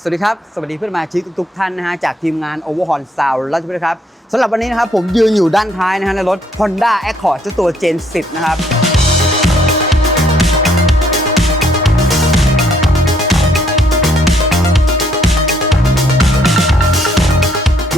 สวัสดีครับ สวัสดีเพื่อนสมาชิกทุกๆท่านนะฮะจากทีมงาน Overhaul Sound รัชพฤกษ์ครับสำหรับวันนี้นะครับผมยืนอยู่ด้านท้ายนะฮะในรถ Honda Accord เจ้าตัว Gen 10 นะครับ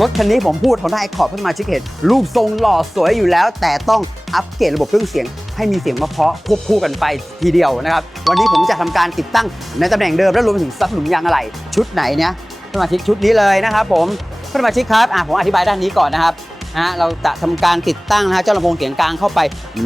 รถคันนี้ผมพูด Honda Accord เพื่อนสมาชิกเห็นรูปทรงหล่อสวยอยู่แล้ว แต่ต้องอัปเกรดระบบเครื่องเสียง ให้มีเสียงเพาะควบคู่กันไปทีเดียวนะครับ วันนี้ผมจะทำการติดตั้งในตำแหน่งเดิมและรวมถึงซับหลุมยางอะไหล่ชุดไหนเนี่ยสมาชิกชุดนี้เลยนะครับ ผมเพื่อนสมาชิกครับอะผมอธิบายด้านนี้ก่อนนะครับนะฮะเราจะทำการติดตั้งนะฮะเจ้าลำโพงเสียงกลางเข้าไป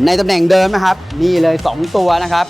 ในตำแหน่งเดิมนะครับ นี่เลย 2 ตัวนะครับ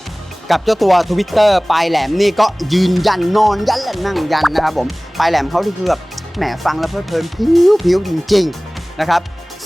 กับเจ้าตัว Twitter ปลายแหลมนี่ก็ยืนยันนอนยันและนั่งยันนะครับผมปลายแหลมเขาที่คือแบบแหมฟังแล้วเพลิดเพลินผิวผิวจริงๆนะครับ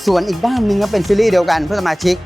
ส่วนอีกด้านหนึ่งก็เป็นซีรีส์เดียวกันเพื่อนสมาชิก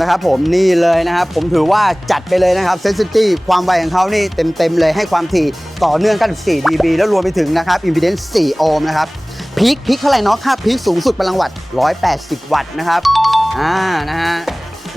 นะครับผมนี่เลยนะครับผมถือว่าจัดไปเลยนะครับเซนซิทีฟความไวของเขานี่เต็มๆเลยให้ความถี่ต่อเนื่องกัน 4 dB แล้วรวมไปถึงนะครับอิมพีเดนซ์4โอห์มนะครับพีคพีคเท่าไหร่เนาะค่าพีคสูงสุดพลังวัตต์180 วัตต์นะครับอ่านะฮะ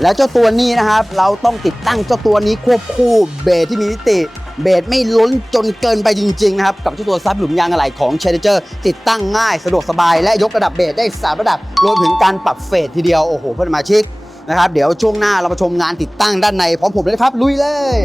แล้วเจ้าตัวนี้นะครับ เราต้องติดตั้งเจ้าตัวนี้ควบคู่เบสที่มีมิติเบสไม่ล้นจนเกินไปจริงๆนะครับ กับเจ้าตัวซับหลุมยางอะไหล่ของ c h a เจอร์ติดตั้งง่ายสะดวกสบายและยกระดับเบสได้ 3 ระดับ รวมถึงการปรับเฟสทีเดียว โอ้โหเพื่อนสมาชิก นะครับ เดี๋ยวช่วงหน้าเรามาชมงานติดตั้งด้านในพร้อมผมเลยครับ ลุยเลย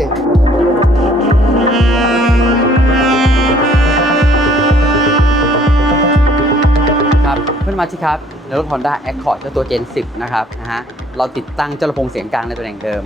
ครับเพื่อนมาชิครับในรถ Honda Accord เจ้าตัว Gen 10 นะครับนะฮะเราติดตั้งเจ้าลำโพงเสียงกลางในตำแหน่งเดิม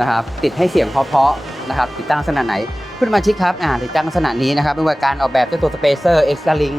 นะครับติดให้เสียงเพราะๆนะครับติดตั้งลักษณะไหนเพื่อนมาชิกครับอ่าติดตั้งลักษณะนี้นะครับไม่ว่าการออกแบบเจ้าตัว Spacer Extra Link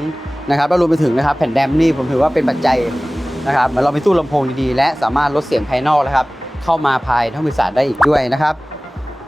นะครับแล้วรวมไปถึงนะครับแผ่นแดมนี่ผมถือว่าเป็นปัจจัย นะครับเหมือนเรามีตู้ลำโพงดีๆและสามารถลดเสียงภายนอกนะครับ เข้ามาภายในห้องโดยสารได้อีกด้วยนะครับ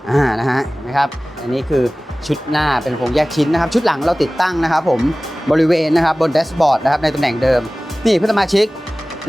อ่านะฮะนะครับ อันนี้คือชุดหน้าเป็นโพงแยกชิ้นนะครับ ชุดหลังเราติดตั้งนะครับ ผมบริเวณนะครับบนแดชบอร์ดนะครับในตำแหน่งเดิมนี่เพื่อนสมาชิก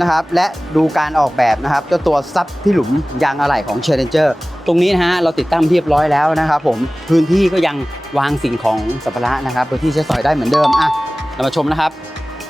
นะครับ และดูการออกแบบนะครับเจ้าตัวซับที่หลุมยางอะไหล่ของ Challenger ตรงนี้นะฮะเราติดตั้งเรียบร้อยแล้วนะครับ ผมพื้นที่ก็ยังวางสิ่งของสัมภาระนะครับโดยที่ใช้สอยได้เหมือนเดิมอะเรามาชมนะครับ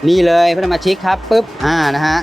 นี่เลยเพื่อนสมาชิกครับปุ๊บอ่านะฮะ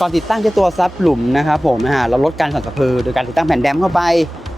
ก่อนติดตั้งจ้าตัวซับหลุมนะครับผมนะฮะเราลดการสั่นสะพือโดยการติดตั้งแผ่นแดมเข้าไป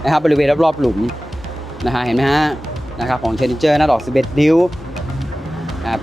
นะครับบริเวณรอบๆหลุมนะฮะเห็นไหมฮะนะครับของ Challenger หน้าดอก 11 นิ้ว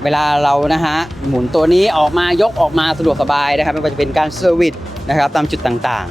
เวลาเรานะฮะหมุนตัวนี้ออกมายกออกมาสะดวกสบายนะครับไม่ว่าจะเป็นการเซอร์วิสนะครับตามจุดต่าง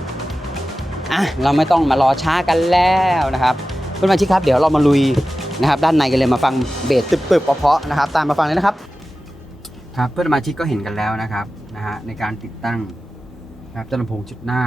ๆอะเราไม่ต้องมารอช้ากันแล้วนะครับเพื่อนมาชิกครับเดี๋ยวเรามาลุยนะครับด้านในกันเลยมาฟังเบสตึบๆเพราะๆนะครับตามมาฟังเลยนะครับ ครับเพื่อนสมาชิกก็เห็นกันแล้วนะครับนะฮะในการติดตั้งนะครับเจ้าลำโพงชุดหน้า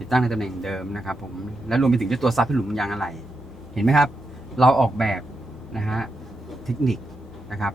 ติดตั้งในตำแหน่งเดิมนะครับผมและรวมไปถึงเจ้าตัวซับที่หลุมยางอะไหล่เห็นไหมครับ เราออกแบบนะฮะเทคนิคนะครับ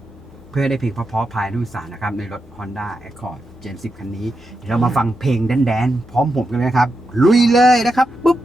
เพื่อได้เพลงเพราะๆภายในอุตสาหนะครับในรถ Honda Accord Gen 10 คันนี้ เดี๋ยวเรามาฟังเพลงแดนๆพร้อมผมกันเลยนะครับ ลุยเลยนะครับปุ๊บ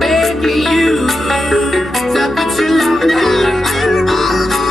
begging you to put your love in the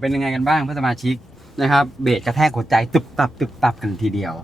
เป็นยังไงกันบ้างเพื่อนสมาชิกนะครับ เบสกระแทกหัวใจตึบตับตึบตับกันทีเดียว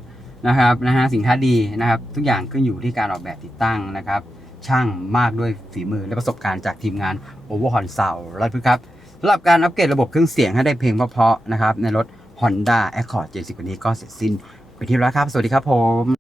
นะครับนะฮะสินค้าดีนะครับ ทุกอย่างขึ้นอยู่ที่การออกแบบติดตั้งนะครับ ช่างมากด้วยฝีมือและประสบการณ์จากทีมงาน Overhaul Sound รัฐพฤกษ์ครับสำหรับการอัปเกรดระบบเครื่องเสียงให้ได้เพลงเพราะๆนะครับในรถ Honda Accord Gen 10วันนี้ก็เสร็จสิ้นไปที่แล้วครับ สวัสดีครับผม